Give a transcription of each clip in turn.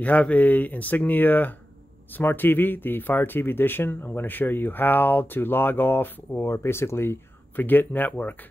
You have a Insignia Smart TV, the Fire TV Edition. I'm going to show you how to log off or basically forget network.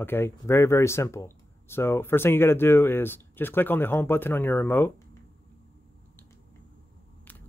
Okay, very, very simple. So first thing you got to do is just click on the home button on your remote.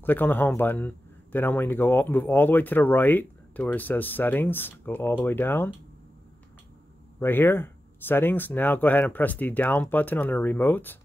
Click on the home button. Then I want you to go all, move all the way to the right to where it says settings. Go all the way down. Right here, settings. Now go ahead and press the down button on the remote.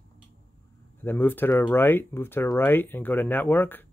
Then move to the right, move to the right and go to network.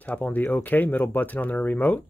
Tap on the OK middle button on the remote.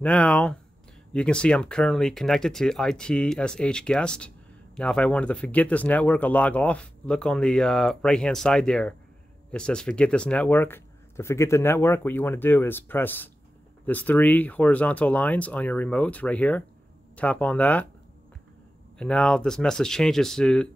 Now you can see I'm currently connected to ITSH guest. Now if I wanted to forget this network or log off, look on the uh, right hand side there. It says forget this network. To forget the network, what you want to do is press there's three horizontal lines on your remote right here. Tap on that. And now this message changes to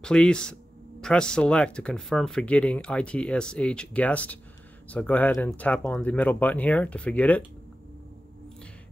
please press select to confirm forgetting ITSH guest. So go ahead and tap on the middle button here to forget it.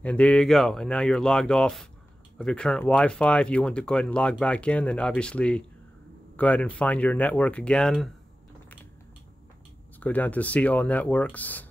And there you go. And now you're logged off of your current Wi-Fi. If you want to go ahead and log back in, then obviously go ahead and find your network again. Let's go down to see all networks.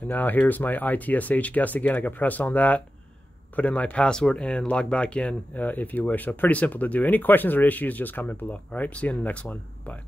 And now here's my ITSH guest again. I can press on that, put in my password, and log back in uh, if you wish. So pretty simple to do. Any questions or issues, just comment below. All right, see you in the next one. Bye.